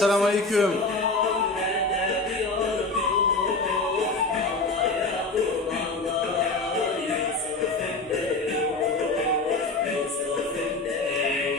Arkadaşlar selamünaleyküm.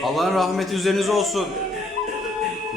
Allah'ın rahmeti üzerinize olsun.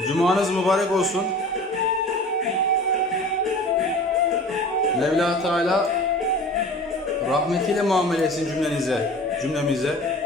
Cumanız mübarek olsun. Mevla Teala rahmetiyle muamele etsin cümlenize, cümlemize.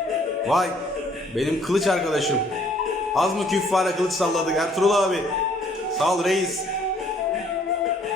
Vay benim kılıç arkadaşım. Az mı küffara kılıç salladık Ertuğrul abi. Sağ ol reis.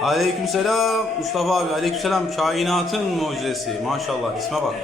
Aleykümselam Mustafa abi. Aleykümselam kainatın mucizesi. Maşallah isme bak.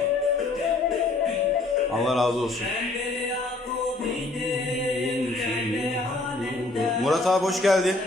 Allah razı olsun. Murat abi hoş geldin.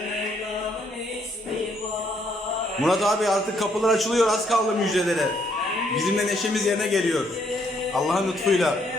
Murat abi artık kapılar açılıyor az kaldı müjdelere. Bizim de neşemiz yerine geliyor. Allah'ın lütfuyla.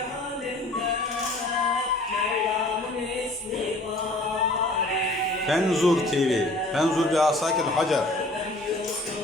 Fenzur TV. Fenzur bir asakin hacer.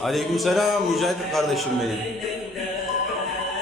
Aleykümselam Mücahit kardeşim benim.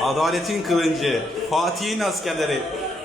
Adaletin kılıncı, Fatih'in askerleri.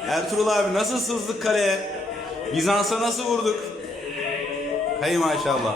Ertuğrul abi nasıl sızdık kaleye? Bizans'a nasıl vurduk? Hey maşallah.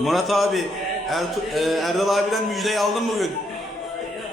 Murat abi, Ertu e, Erdal abiden müjdeyi aldım bugün.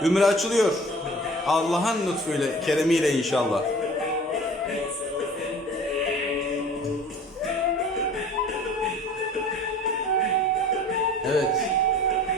Ümre açılıyor. Allah'ın lütfuyla, keremiyle inşallah.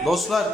Dostlar,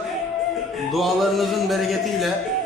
dualarınızın bereketiyle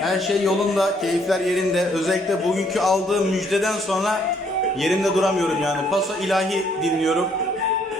her şey yolunda, keyifler yerinde. Özellikle bugünkü aldığım müjdeden sonra yerimde duramıyorum yani. Paso ilahi dinliyorum.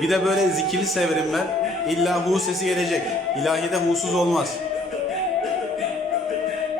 Bir de böyle zikirli severim ben. İlla hu sesi gelecek. İlahide husuz olmaz.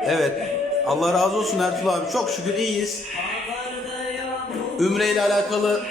Evet. Allah razı olsun Ertuğrul abi. Çok şükür iyiyiz. Ümre ile alakalı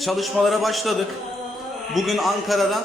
çalışmalara başladık. Bugün Ankara'dan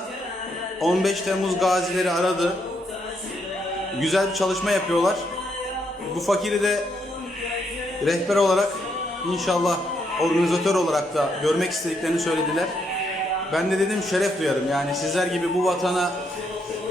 15 Temmuz gazileri aradı. Güzel bir çalışma yapıyorlar. Bu fakiri de rehber olarak inşallah organizatör olarak da görmek istediklerini söylediler. Ben de dedim şeref duyarım. Yani sizler gibi bu vatana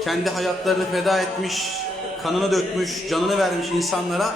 kendi hayatlarını feda etmiş, kanını dökmüş, canını vermiş insanlara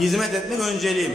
hizmet etmek önceliğim.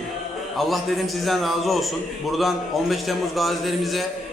Allah dedim sizden razı olsun. Buradan 15 Temmuz gazilerimize,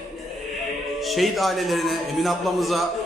şehit ailelerine, Emin ablamıza,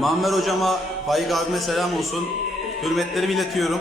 Muammer hocama, Faik abime selam olsun. Hürmetlerimi iletiyorum.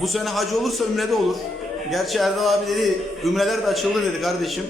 Bu sene hacı olursa ümrede olur. Gerçi Erdal abi dedi ümreler de açıldı dedi kardeşim.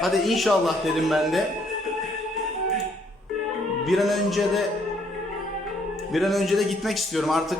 Hadi inşallah dedim ben de. Bir an önce de bir an önce de gitmek istiyorum artık.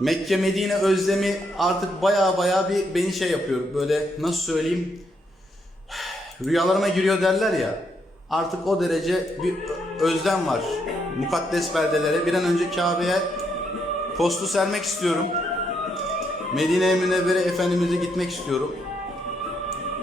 Mekke Medine özlemi artık baya baya bir beni şey yapıyor. Böyle nasıl söyleyeyim? Rüyalarıma giriyor derler ya. Artık o derece bir özlem var. Mukaddes beldelere bir an önce Kabe'ye postu sermek istiyorum. Medine-i Münevvere Efendimiz'e gitmek istiyorum.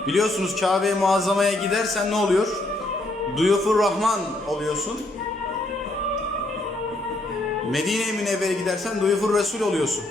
Biliyorsunuz Kabe-i Muazzama'ya gidersen ne oluyor? Duyufur Rahman oluyorsun. Medine-i Münevvere gidersen Duyufur Resul oluyorsun.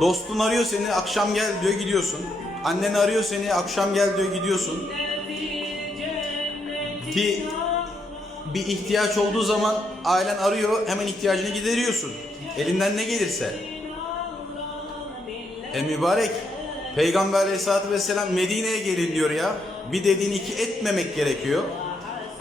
Dostun arıyor seni akşam gel diyor gidiyorsun. Annen arıyor seni akşam gel diyor gidiyorsun. Bir bir ihtiyaç olduğu zaman ailen arıyor hemen ihtiyacını gideriyorsun. Elinden ne gelirse. E mübarek Peygamber aleyhissalatü vesselam Medine'ye gelin diyor ya. Bir dediğini iki etmemek gerekiyor.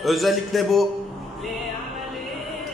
Özellikle bu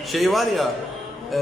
şey var ya e,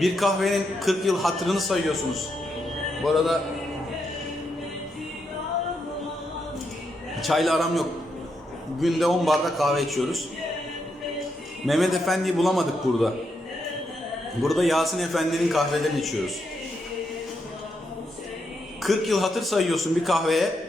bir kahvenin 40 yıl hatırını sayıyorsunuz. Bu arada çayla aram yok. Günde 10 bardak kahve içiyoruz. Mehmet Efendi'yi bulamadık burada. Burada Yasin Efendi'nin kahvelerini içiyoruz. 40 yıl hatır sayıyorsun bir kahveye.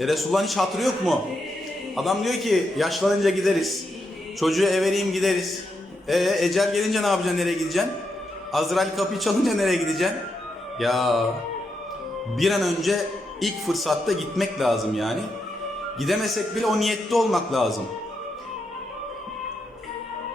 E Resulullah'ın hiç hatırı yok mu? Adam diyor ki yaşlanınca gideriz. Çocuğu evereyim gideriz. E ecel gelince ne yapacaksın nereye gideceksin? Azrail kapıyı çalınca nereye gideceksin? Ya bir an önce ilk fırsatta gitmek lazım yani. Gidemesek bile o niyette olmak lazım.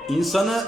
İnsanı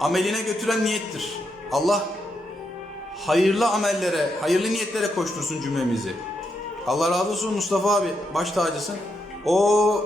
ameline götüren niyettir. Allah hayırlı amellere, hayırlı niyetlere koştursun cümlemizi. Allah razı olsun Mustafa abi, baş tacısın. O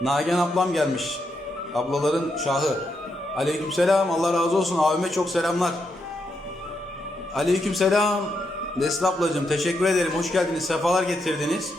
Nagihan ablam gelmiş. Ablaların şahı. Aleykümselam, Allah razı olsun. Abime çok selamlar. Aleyküm selam. Nesli ablacığım teşekkür ederim. Hoş geldiniz. Sefalar getirdiniz.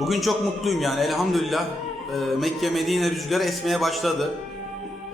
Bugün çok mutluyum yani elhamdülillah. Ee, Mekke Medine rüzgarı esmeye başladı.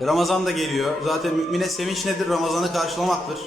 Ramazan da geliyor. Zaten mümine sevinç nedir? Ramazan'ı karşılamaktır.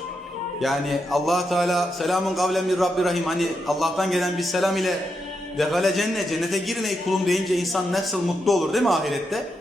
Yani allah Teala selamun kavlen min Rabbi Rahim. Hani Allah'tan gelen bir selam ile dehale cennet, cennete girin ey kulum deyince insan nasıl mutlu olur değil mi ahirette?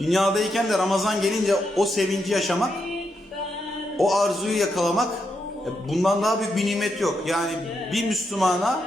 Dünyadayken de Ramazan gelince o sevinci yaşamak, o arzuyu yakalamak e, bundan daha büyük bir nimet yok. Yani bir Müslümana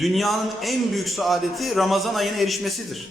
dünyanın en büyük saadeti Ramazan ayına erişmesidir.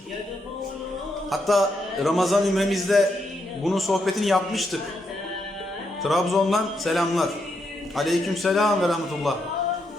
Hatta Ramazan ümremizde bunun sohbetini yapmıştık. Trabzon'dan selamlar. Aleyküm selam ve rahmetullah.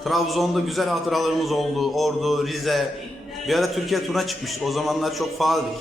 Trabzon'da güzel hatıralarımız oldu. Ordu, Rize. Bir ara Türkiye turuna çıkmıştık. O zamanlar çok faaldik.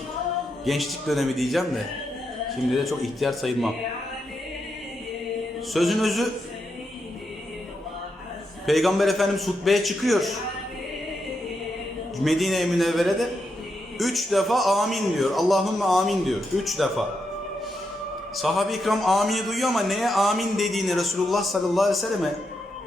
Gençlik dönemi diyeceğim de. Şimdi de çok ihtiyar sayılmam. Sözün özü Peygamber Efendimiz hutbeye çıkıyor. Medine-i Münevvere'de üç defa amin diyor. Allahümme amin diyor. Üç defa. Sahabe-i ikram amini duyuyor ama neye amin dediğini Resulullah sallallahu aleyhi ve selleme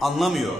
anlamıyor.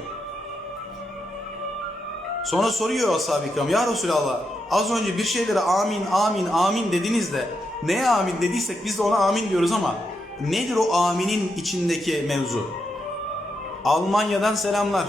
Sonra soruyor ashab-ı ikram ya Resulallah az önce bir şeylere amin amin amin dediniz de neye amin dediysek biz de ona amin diyoruz ama nedir o aminin içindeki mevzu? Almanya'dan selamlar.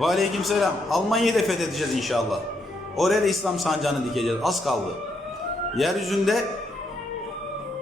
Ve aleyküm selam. Almanya'yı da fethedeceğiz inşallah. Oraya da İslam sancağını dikeceğiz. Az kaldı. Yeryüzünde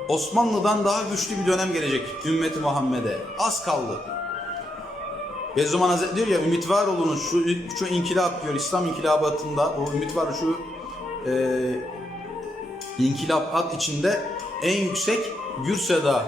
Osmanlı'dan daha güçlü bir dönem gelecek ümmeti Muhammed'e. Az kaldı. Bediüzzaman Hazretleri diyor ya ümit var olunuz şu, şu inkılap diyor İslam inkılabatında o ümit var şu e, inkılabat içinde en yüksek gür seda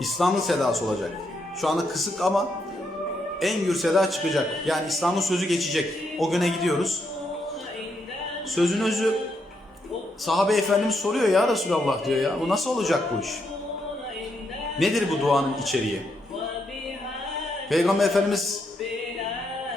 İslam'ın sedası olacak. Şu anda kısık ama en gür seda çıkacak. Yani İslam'ın sözü geçecek. O güne gidiyoruz. Sözün özü sahabe efendimiz soruyor ya Resulallah diyor ya. Bu nasıl olacak bu iş? Nedir bu duanın içeriği? Peygamber Efendimiz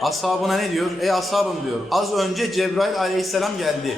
ashabına ne diyor? Ey ashabım diyor. Az önce Cebrail aleyhisselam geldi.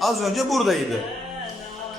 Az önce buradaydı.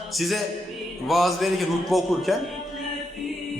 Size vaaz verirken, hutbe okurken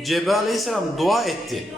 Cebrail aleyhisselam dua etti.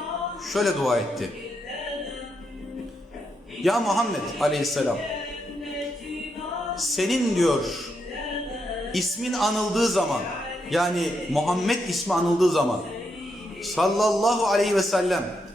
Şöyle dua etti. Ya Muhammed aleyhisselam senin diyor ismin anıldığı zaman yani Muhammed ismi anıldığı zaman sallallahu aleyhi ve sellem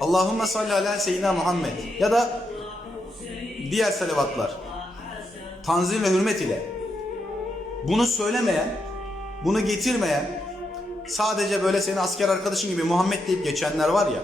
Allahümme salli ala seyyidina Muhammed ya da diğer salavatlar tanzim ve hürmet ile bunu söylemeyen bunu getirmeyen sadece böyle senin asker arkadaşın gibi Muhammed deyip geçenler var ya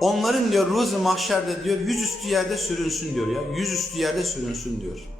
onların diyor ruzu mahşerde diyor yüzüstü yerde sürünsün diyor ya yüzüstü yerde sürünsün diyor.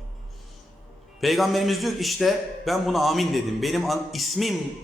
Peygamberimiz diyor ki işte ben buna amin dedim. Benim an, ismim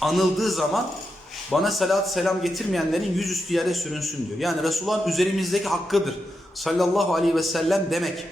anıldığı zaman bana salat selam getirmeyenlerin yüzüstü yere sürünsün diyor. Yani Resulullah'ın üzerimizdeki hakkıdır. Sallallahu aleyhi ve sellem demek.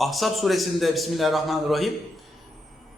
Ahzab suresinde Bismillahirrahmanirrahim.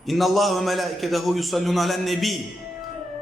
İnna Allah ve melaiketehu yusallun alen nebi.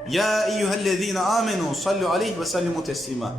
Ya eyyühellezine amenu sallu aleyhi ve sellimu teslima.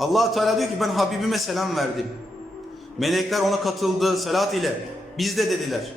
Allah Teala diyor ki ben Habibime selam verdim. Melekler ona katıldı salat ile. Biz de dediler.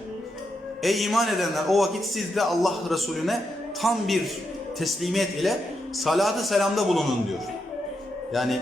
Ey iman edenler o vakit siz de Allah Resulüne tam bir teslimiyet ile salatı selamda bulunun diyor. Yani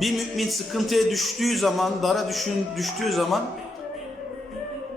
bir mümin sıkıntıya düştüğü zaman, dara düşün, düştüğü zaman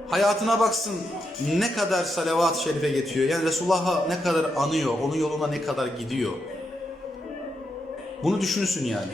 hayatına baksın ne kadar salavat-ı şerife getiriyor. Yani Resulullah'a ne kadar anıyor, onun yoluna ne kadar gidiyor. Bunu düşünsün yani.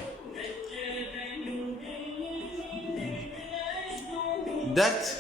Dert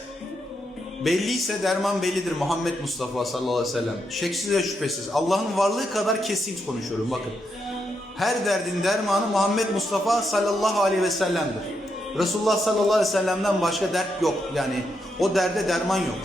belliyse derman bellidir Muhammed Mustafa sallallahu aleyhi ve sellem. Şeksiz ve şüphesiz. Allah'ın varlığı kadar kesin konuşuyorum bakın. Her derdin dermanı Muhammed Mustafa sallallahu aleyhi ve sellem'dir. Resulullah sallallahu aleyhi ve sellem'den başka dert yok. Yani o derde derman yok.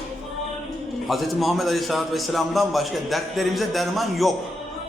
Hz. Muhammed aleyhisselatü vesselam'dan başka dertlerimize derman yok.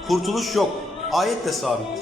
Kurtuluş yok. Ayet de sabit.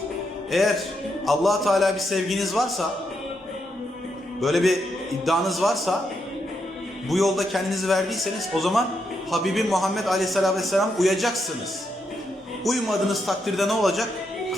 Eğer allah Teala bir sevginiz varsa, böyle bir iddianız varsa, bu yolda kendinizi verdiyseniz o zaman Habibim Muhammed Aleyhisselatü Vesselam uyacaksınız. Uymadığınız takdirde ne olacak?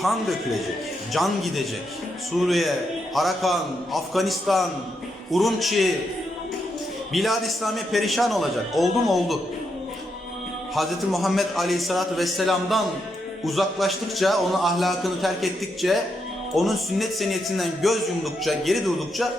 Kan dökülecek, can gidecek. Suriye, Arakan, Afganistan, Urumçi, Bilad İslami perişan olacak. Oldu mu oldu. Hz. Muhammed Aleyhisselatü Vesselam'dan uzaklaştıkça, onun ahlakını terk ettikçe, onun sünnet seniyetinden göz yumdukça, geri durdukça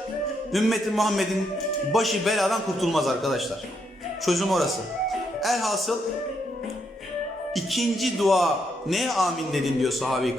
ümmeti Muhammed'in başı beladan kurtulmaz arkadaşlar. Çözüm orası. Elhasıl ikinci dua neye amin dedin diyor sahabe-i.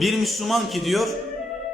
Bir Müslüman ki diyor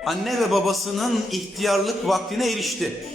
anne ve babasının ihtiyarlık vaktine erişti.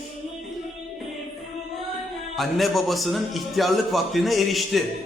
Anne babasının ihtiyarlık vaktine erişti.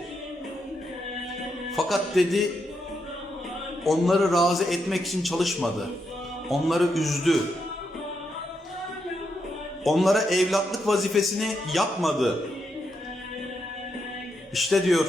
Fakat dedi onları razı etmek için çalışmadı. Onları üzdü. Onlara evlatlık vazifesini yapmadı. İşte diyor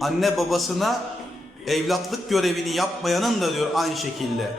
anne babasına evlatlık görevini yapmayanın da diyor aynı şekilde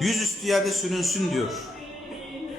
yüzüstü yerde sürünsün diyor.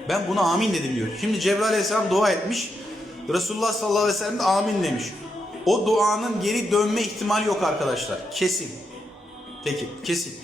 Ben buna amin dedim diyor. Şimdi Cebrail aleyhisselam dua etmiş. Resulullah sallallahu aleyhi ve sellem de amin demiş. O duanın geri dönme ihtimali yok arkadaşlar. Kesin. Peki kesin.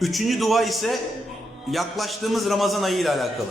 Üçüncü dua ise yaklaştığımız Ramazan ayı ile alakalı.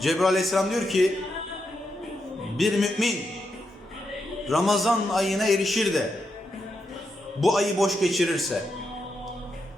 Cebrail aleyhisselam diyor ki bir mümin Ramazan ayına erişir de bu ayı boş geçirirse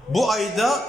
bu ayda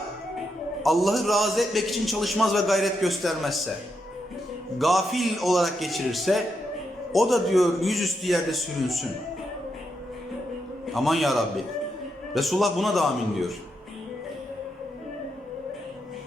Allah'ı razı etmek için çalışmaz ve gayret göstermezse gafil olarak geçirirse o da diyor yüzüstü yerde sürünsün. Aman ya Rabbi. Resulullah buna da amin diyor.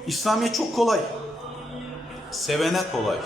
İslamiyet çok kolay. Sevene kolay.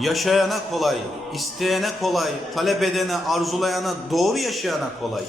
Yaşayana kolay. isteyene kolay. Talep edene, arzulayana, doğru yaşayana kolay.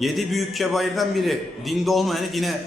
Yedi büyük kebairden biri dinde olmayanı dine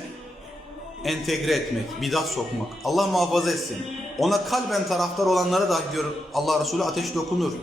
entegre etmek, bidat sokmak. Allah muhafaza etsin. Ona kalben taraftar olanlara da diyor Allah Resulü ateş dokunur.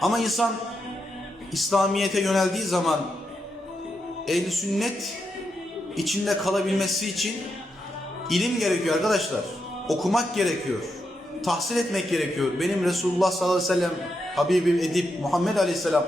Ama insan İslamiyet'e yöneldiği zaman ehl sünnet içinde kalabilmesi için ilim gerekiyor arkadaşlar. Okumak gerekiyor. Tahsil etmek gerekiyor. Benim Resulullah sallallahu aleyhi ve sellem Habibim Edip Muhammed aleyhisselam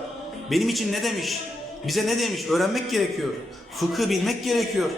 benim için ne demiş? Bize ne demiş? Öğrenmek gerekiyor. Fıkı bilmek gerekiyor.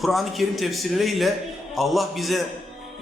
Kur'an-ı Kerim tefsirleriyle Allah bize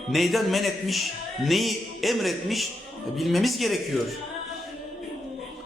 neyden men etmiş, neyi emretmiş bilmemiz gerekiyor.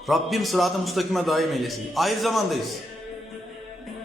Rabbim sırat-ı müstakime daim eylesin. Ayrı zamandayız.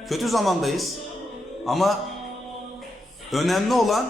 Kötü zamandayız. Ama önemli olan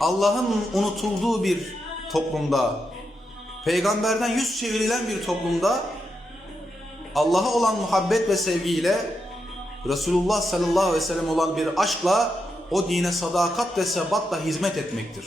Allah'ın unutulduğu bir toplumda, peygamberden yüz çevrilen bir toplumda Allah'a olan muhabbet ve sevgiyle Resulullah sallallahu aleyhi ve sellem olan bir aşkla o dine sadakat ve sebatla hizmet etmektir.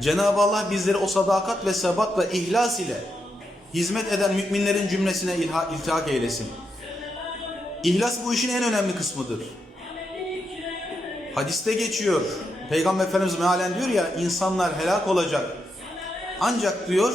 Cenab-ı Allah bizleri o sadakat ve sebat ve ihlas ile hizmet eden müminlerin cümlesine iltihak eylesin. İhlas bu işin en önemli kısmıdır. Hadiste geçiyor. Peygamber Efendimiz mealen diyor ya insanlar helak olacak. Ancak diyor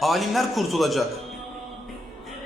alimler kurtulacak.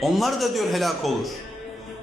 Onlar da diyor helak olur.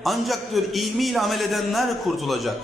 Ancak diyor ilmiyle amel edenler kurtulacak.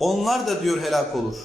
Onlar da diyor helak olur.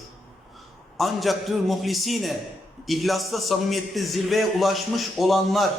Ancak diyor muhlisine, ihlasta, samimiyette zirveye ulaşmış olanlar,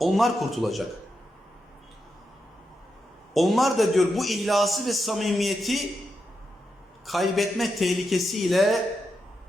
onlar kurtulacak. Onlar da diyor bu ihlası ve samimiyeti kaybetme tehlikesiyle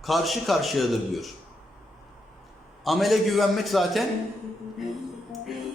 karşı karşıyadır diyor. Amele güvenmek zaten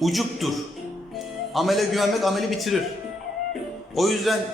ucuptur. Amele güvenmek ameli bitirir. O yüzden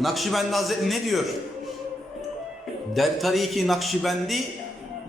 Nakşibendi Hazretleri ne diyor? Der tariki Nakşibendi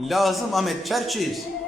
lazım Ahmet çerçiz.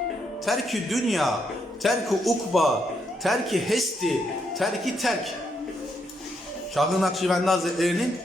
Terki dünya, terki ukba, terki hesti, terki terk. Şah-ı Nakşibendi Hazretleri'nin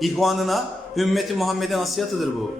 ihvanına, ümmeti Muhammed'e nasihatıdır bu.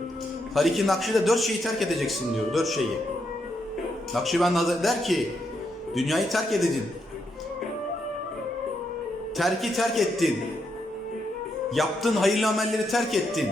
Tariki Nakşi'de dört şeyi terk edeceksin diyor, dört şeyi. Nakşibendi Hazretleri der ki, dünyayı terk edin. Terki terk ettin. Yaptığın hayırlı amelleri terk ettin.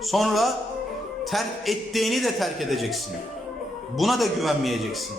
Sonra terk ettiğini de terk edeceksin. Buna da güvenmeyeceksin.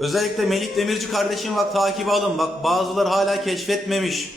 Özellikle Melik Demirci kardeşim bak takibi alın. Bak bazıları hala keşfetmemiş.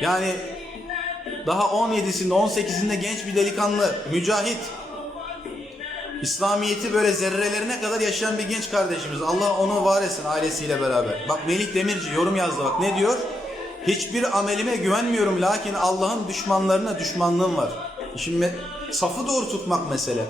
Yani daha 17'sinde 18'inde genç bir delikanlı, mücahit. İslamiyeti böyle zerrelerine kadar yaşayan bir genç kardeşimiz. Allah onu var etsin ailesiyle beraber. Bak Melik Demirci yorum yazdı bak ne diyor? Hiçbir amelime güvenmiyorum lakin Allah'ın düşmanlarına düşmanlığım var. Şimdi safı doğru tutmak mesele.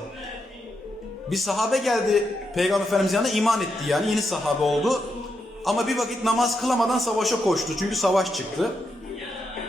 Bir sahabe geldi Peygamber Efendimiz yanına iman etti yani yeni sahabe oldu. Ama bir vakit namaz kılamadan savaşa koştu çünkü savaş çıktı.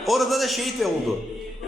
Orada da şehit oldu.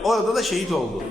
Orada da şehit oldu.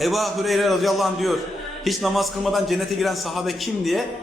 Ebu Hüreyre radıyallahu anh diyor hiç namaz kılmadan cennete giren sahabe kim diye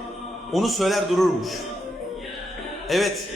onu söyler dururmuş. Evet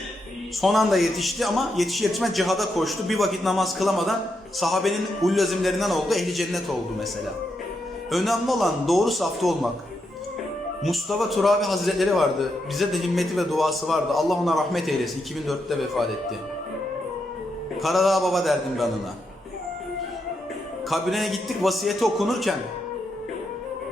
son anda yetişti ama yetiş yetişmez cihada koştu. Bir vakit namaz kılamadan sahabenin ullazimlerinden oldu ehli cennet oldu mesela. Önemli olan doğru safta olmak. Mustafa Turabi Hazretleri vardı. Bize de himmeti ve duası vardı. Allah ona rahmet eylesin. 2004'te vefat etti. Karadağ Baba derdim ben ona. Kabrine gittik vasiyeti okunurken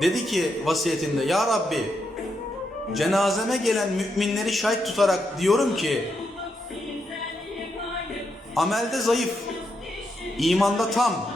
dedi ki vasiyetinde Ya Rabbi cenazeme gelen müminleri şahit tutarak diyorum ki amelde zayıf, imanda tam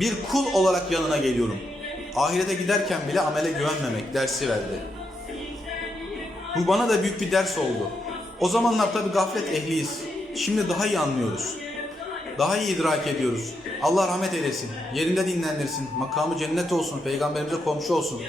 bir kul olarak yanına geliyorum. Ahirete giderken bile amele güvenmemek dersi verdi. Bu bana da büyük bir ders oldu. O zamanlar tabi gaflet ehliyiz. Şimdi daha iyi anlıyoruz. Daha iyi idrak ediyoruz. Allah rahmet eylesin. Yerinde dinlendirsin. Makamı cennet olsun. Peygamberimize komşu olsun.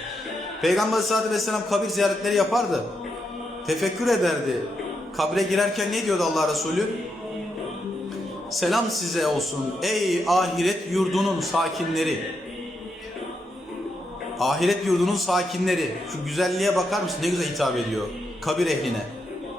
Peygamber Aleyhisselatü Vesselam kabir ziyaretleri yapardı. Tefekkür ederdi. Kabre girerken ne diyordu Allah Resulü? Selam size olsun ey ahiret yurdunun sakinleri. Ahiret yurdunun sakinleri. Şu güzelliğe bakar mısın? Ne güzel hitap ediyor. Kabir ehline.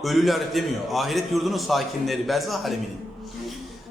Ölüler demiyor. Ahiret yurdunun sakinleri. Berzah aleminin.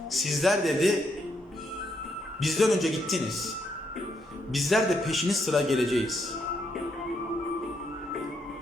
Sizler dedi bizden önce gittiniz. Bizler de peşiniz sıra geleceğiz.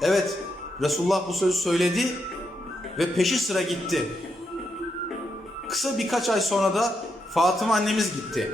Evet Resulullah bu sözü söyledi ve peşi sıra gitti. Kısa birkaç ay sonra da Fatıma annemiz gitti.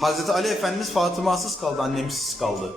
Hazreti Ali Efendimiz Fatıma'sız kaldı, annemsiz kaldı.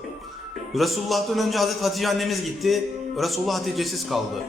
Resulullah'tan önce Hazreti Hatice annemiz gitti, Resulullah Hatice'siz kaldı.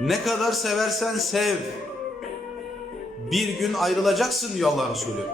Ne kadar seversen sev, bir gün ayrılacaksın diyor Allah Resulü.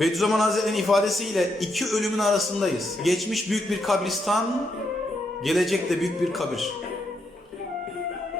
Bediüzzaman Hazretleri'nin ifadesiyle iki ölümün arasındayız. Geçmiş büyük bir kabristan, gelecek de büyük bir kabir.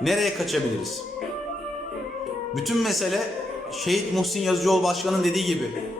Nereye kaçabiliriz? Bütün mesele Şehit Muhsin Yazıcıoğlu Başkan'ın dediği gibi.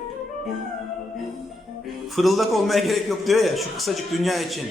Fırıldak olmaya gerek yok diyor ya şu kısacık dünya için.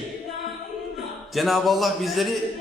Cenab-ı Allah bizleri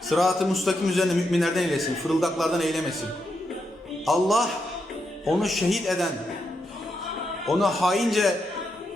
sırat-ı müstakim üzerine müminlerden eylesin. Fırıldaklardan eylemesin. Allah onu şehit eden, onu haince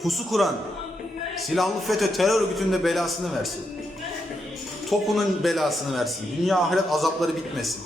pusu kuran, silahlı FETÖ terör örgütünde belasını versin. Topunun belasını versin. Dünya ahiret azapları bitmesin.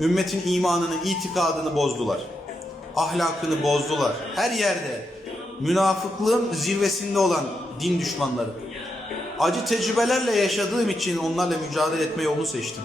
Ümmetin imanını, itikadını bozdular. Ahlakını bozdular. Her yerde münafıklığın zirvesinde olan din düşmanları. Acı tecrübelerle yaşadığım için onlarla mücadele etme yolunu seçtim.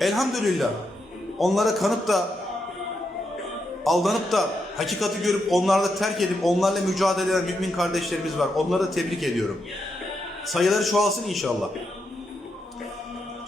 Elhamdülillah onlara kanıp da aldanıp da hakikati görüp onlarda terk edip onlarla mücadele eden mümin kardeşlerimiz var. Onları tebrik ediyorum. Sayıları çoğalsın inşallah.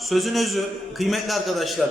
Sözün özü kıymetli arkadaşlar.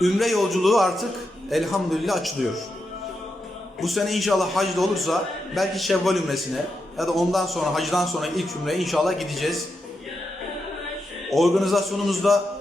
Ümre yolculuğu artık elhamdülillah açılıyor. Bu sene inşallah hacda olursa belki Şevval ümresine ya da ondan sonra hacdan sonra ilk ümre inşallah gideceğiz. Organizasyonumuzda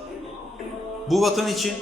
bu vatan için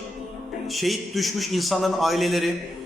şehit düşmüş insanların aileleri,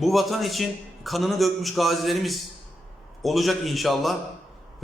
bu vatan için kanını dökmüş gazilerimiz olacak inşallah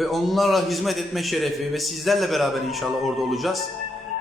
ve onlarla hizmet etme şerefi ve sizlerle beraber inşallah orada olacağız.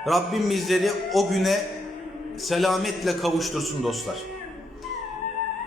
Rabbim bizleri o güne selametle kavuştursun dostlar.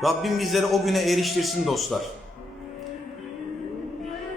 Rabbim bizleri o güne eriştirsin dostlar.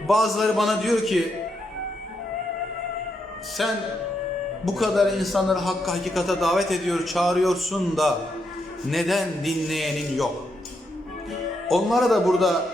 Bazıları bana diyor ki sen bu kadar insanları hakka hakikate davet ediyor, çağırıyorsun da neden dinleyenin yok? Onlara da burada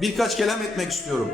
birkaç kelam etmek istiyorum.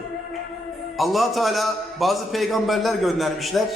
Allah Teala bazı peygamberler göndermişler,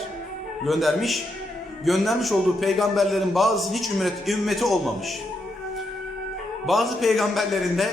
göndermiş. Göndermiş olduğu peygamberlerin bazı hiç ümmet, ümmeti olmamış. Bazı peygamberlerin de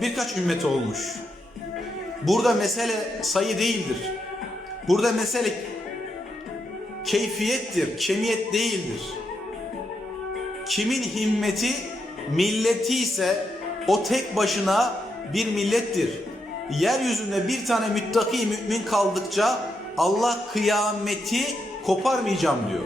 birkaç ümmeti olmuş. Burada mesele sayı değildir. Burada mesele keyfiyettir, kemiyet değildir. Kimin himmeti, milleti ise o tek başına bir millettir. Yeryüzünde bir tane müttaki mümin kaldıkça Allah kıyameti koparmayacağım diyor.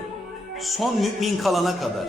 Son mümin kalana kadar.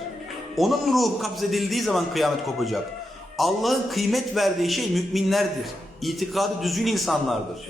Onun ruhu kabzedildiği zaman kıyamet kopacak. Allah'ın kıymet verdiği şey müminlerdir. İtikadı düzgün insanlardır.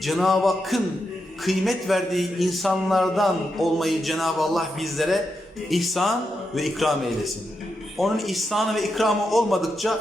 Cenab-ı Hakk'ın kıymet verdiği insanlardan olmayı Cenab-ı Allah bizlere ihsan ve ikram eylesin. Onun ihsanı ve ikramı olmadıkça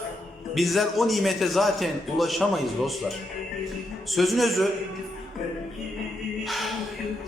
bizler o nimete zaten ulaşamayız dostlar. Sözün özü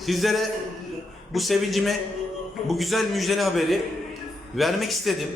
sizlere bu sevincimi, bu güzel müjdeli haberi vermek istedim.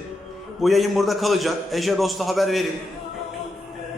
Bu yayın burada kalacak. Eşe dosta haber verin.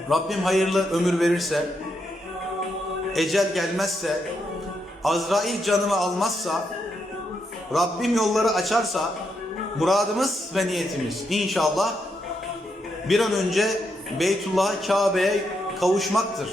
Rabbim hayırlı ömür verirse, ecel gelmezse, Azrail canımı almazsa, Rabbim yolları açarsa, muradımız ve niyetimiz inşallah bir an önce Beytullah'a Kabe'ye kavuşmaktır.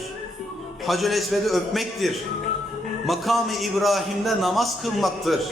Hacı Esved'i öpmektir. Makamı İbrahim'de namaz kılmaktır.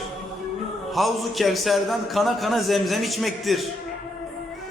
Havzu Kevser'den kana kana zemzem içmektir.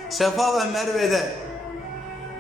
Sefa ve Merve'de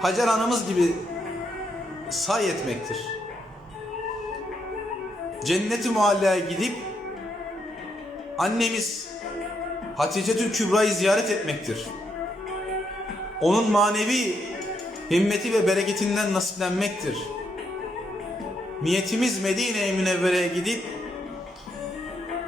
Hacer anamız gibi say etmektir. Cenneti Muhalla'ya gidip annemiz Hatice Kübra'yı ziyaret etmektir. Onun manevi himmeti ve bereketinden nasiplenmektir. Niyetimiz Medine-i Münevvere'ye gidip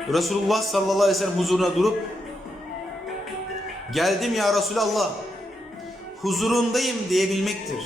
Resulullah sallallahu aleyhi ve sellem huzuruna durup geldim ya Resulallah huzurundayım diyebilmektir.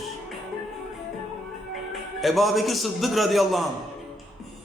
Ebu Bekir Sıddık radıyallahu anh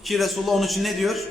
ki Resulullah onun için ne diyor?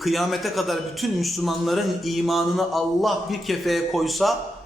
Kıyamete kadar bütün Müslümanların imanını Allah bir kefeye koysa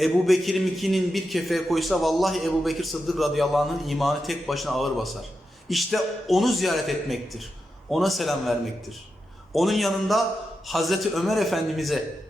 Ebu Bekir Miki'nin bir kefeye koysa vallahi Ebu Bekir Sıddık radıyallahu anh'ın imanı tek başına ağır basar. İşte onu ziyaret etmektir. Ona selam vermektir. Onun yanında Hazreti Ömer Efendimiz'e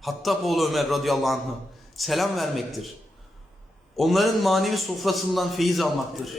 Hattapoğlu Ömer radıyallahu anh'ı selam vermektir. Onların manevi sofrasından feyiz almaktır.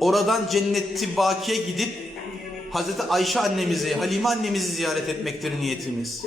Oradan cenneti bakiye gidip Hazreti Ayşe annemizi, Halime annemizi ziyaret etmektir niyetimiz.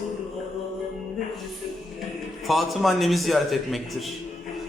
Fatıma annemizi ziyaret etmektir.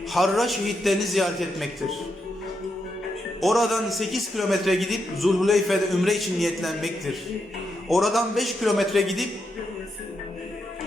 Harra şehitlerini ziyaret etmektir. Oradan 8 kilometre gidip Zulhuleyfe'de ümre için niyetlenmektir. Oradan 5 kilometre gidip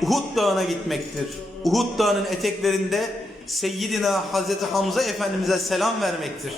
Uhud Dağı'na gitmektir. Uhud Dağı'nın eteklerinde Seyyidina Hazreti Hamza Efendimiz'e selam vermektir.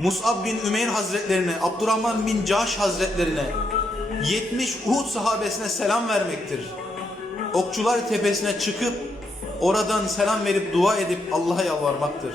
Mus'ab bin Ümeyr Hazretlerine, Abdurrahman bin Caş Hazretlerine, 70 Uhud sahabesine selam vermektir. Okçular tepesine çıkıp oradan selam verip dua edip Allah'a yalvarmaktır.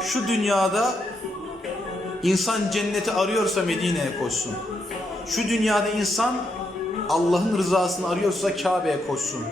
Şu dünyada insan cenneti arıyorsa Medine'ye koşsun. Şu dünyada insan Allah'ın rızasını arıyorsa Kabe'ye koşsun.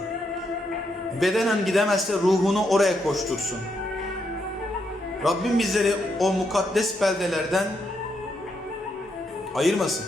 Bedenen gidemezse ruhunu oraya koştursun. Rabbim bizleri o mukaddes beldelerden ayırmasın.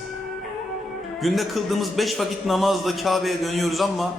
Günde kıldığımız beş vakit namazla Kabe'ye dönüyoruz ama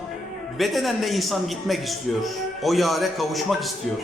bedenen de insan gitmek istiyor. O yare kavuşmak istiyor.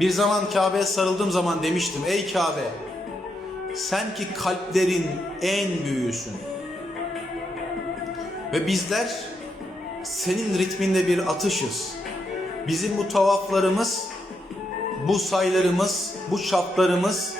Bir zaman Kabe'ye sarıldığım zaman demiştim. Ey Kabe sen ki kalplerin en büyüğüsün. Ve bizler senin ritminde bir atışız. Bizim bu tavaflarımız, bu saylarımız, bu şaplarımız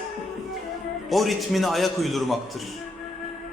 o ritmine ayak uydurmaktır.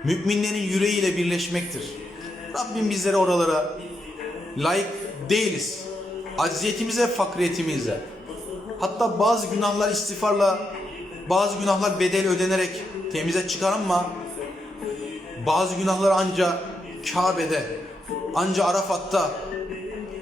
Müminlerin yüreğiyle birleşmektir. Rabbim bizleri oralara layık değiliz. Acziyetimize, fakriyetimize. Hatta bazı günahlar istiğfarla, bazı günahlar bedel ödenerek temize çıkar ama bazı günahlar anca Kabe'de, anca Arafat'ta,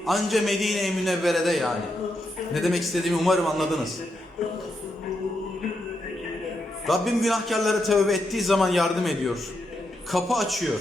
anca Medine-i Münevvere'de yani. Ne demek istediğimi umarım anladınız. Rabbim günahkarlara tövbe ettiği zaman yardım ediyor. Kapı açıyor.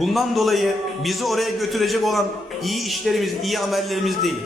Bundan dolayı bizi oraya götürecek olan iyi işlerimiz, iyi amellerimiz değil.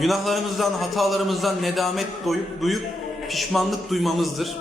Günahlarımızdan, hatalarımızdan nedamet duyup, duyup pişmanlık duymamızdır.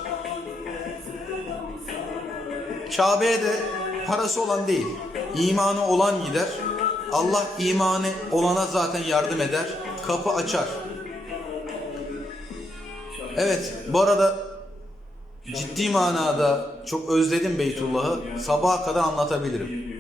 Kabe'ye de parası olan değil, imanı olan gider. Allah imanı olana zaten yardım eder, kapı açar. Evet, bu arada ciddi manada çok özledim Beytullah'ı. Sabaha kadar anlatabilirim.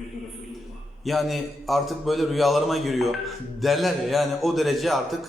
Yani artık böyle rüyalarıma giriyor derler ya yani o derece artık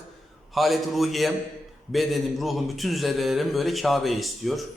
halet ruhiyem, bedenim, ruhum, bütün zerrelerim böyle Kabe'yi istiyor.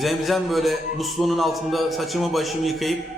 Zemzem böyle musluğunun altında saçımı başımı yıkayıp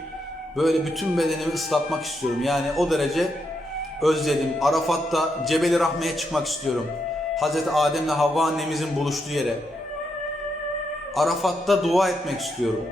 böyle bütün bedenimi ıslatmak istiyorum. Yani o derece özledim. Arafat'ta Cebeli Rahme'ye çıkmak istiyorum. Hazreti Adem'le Havva annemizin buluştuğu yere. Arafat'ta dua etmek istiyorum.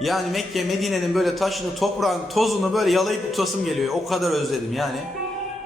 Yani Mekke, Medine'nin böyle taşını, toprağını, tozunu böyle yalayıp tutasım geliyor. O kadar özledim yani.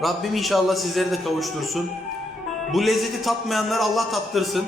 Rabbim inşallah sizleri de kavuştursun. Bu lezzeti tatmayanlar Allah tattırsın.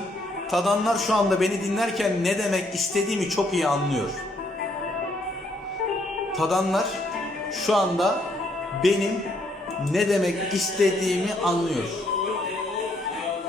Tadanlar şu anda beni dinlerken ne demek istediğimi çok iyi anlıyor. Tadanlar şu anda benim ne demek istediğimi anlıyor.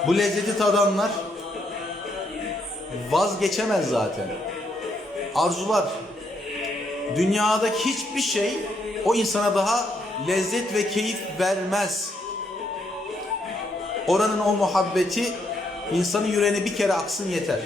Bu lezzeti tadanlar vazgeçemez zaten. Arzular. Dünyadaki hiçbir şey o insana daha lezzet ve keyif vermez. Oranın o muhabbeti insanın yüreğine bir kere aksın yeter.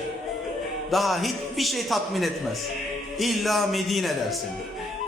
Daha hiçbir şey tatmin etmez. İlla Medine dersin.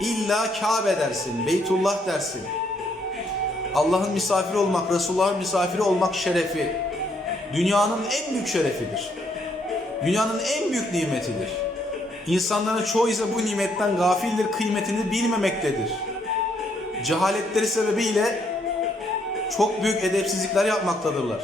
İlla Kabe dersin. Beytullah dersin. Allah'ın misafiri olmak, Resulullah'ın misafiri olmak şerefi. Dünyanın en büyük şerefidir. Dünyanın en büyük nimetidir. İnsanların çoğu ise bu nimetten gafildir, kıymetini bilmemektedir. Cehaletleri sebebiyle çok büyük edepsizlikler yapmaktadırlar.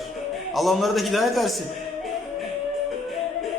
Allah onlara da hidayet versin.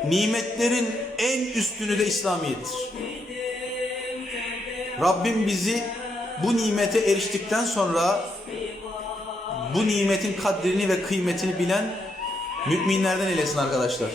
Nimetlerin en üstünü de İslamiyettir. Rabbim bizi bu nimete eriştikten sonra bu nimetin kadrini ve kıymetini bilen müminlerden eylesin arkadaşlar.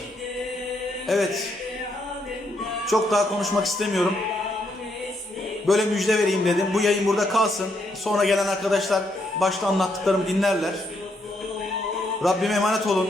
Evet. Çok daha konuşmak istemiyorum. Böyle müjde vereyim dedim. Bu yayın burada kalsın. Sonra gelen arkadaşlar başta anlattıklarımı dinlerler. Rabbime emanet olun.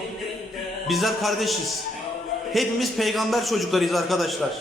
Bizler kardeşiz. Hepimiz peygamber çocuklarıyız arkadaşlar.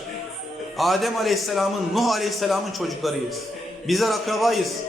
Adem Aleyhisselam'ın, Nuh Aleyhisselam'ın çocuklarıyız. Bizler akrabayız.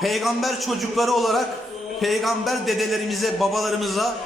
Peygamber çocukları olarak peygamber dedelerimize, babalarımıza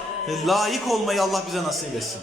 layık olmayı Allah bize nasip etsin.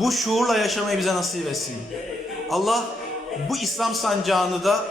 Bu şuurla yaşamayı bize nasip etsin. Allah bu İslam sancağını da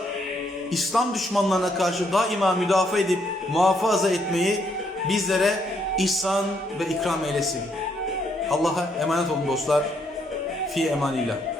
İslam düşmanlarına karşı daima müdafaa edip muhafaza etmeyi bizlere ihsan ve ikram eylesin. Allah'a emanet olun dostlar. Fi emanillah.